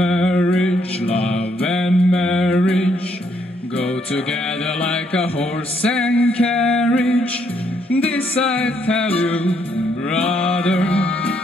marriage, love and marriage go together like a horse and carriage. This I tell you, brother,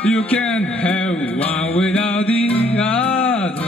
you can't have one without the other.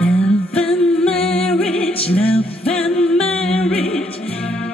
Love and marriage, love and marriage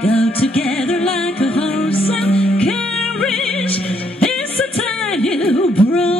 go together like a horse and carriage. This I tell you, brother,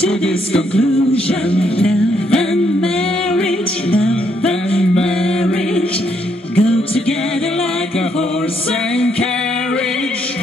to this conclusion. Love and marriage, love and marriage go together like a horse and carriage.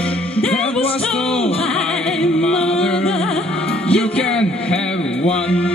that was told by mother. You can have one.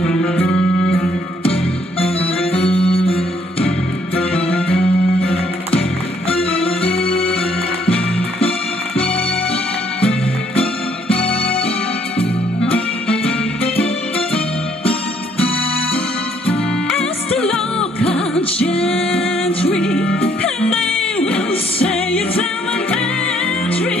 Comes and they will say it's elementary.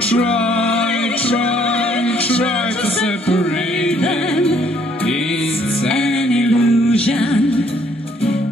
Try, try, try to separate them. It's An illusion.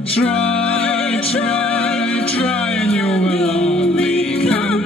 Try, try, try, and you will only come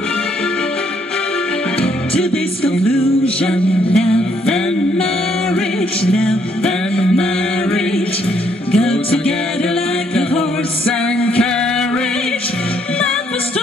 to this conclusion. Love and marriage, love and marriage go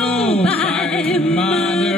by mother.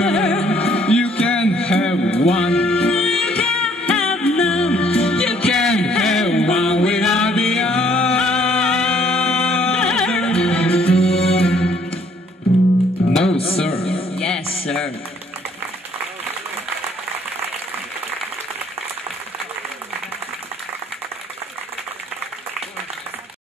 You can have one. You can't have none. You Can't have one without the other. No, sir. Yes, sir.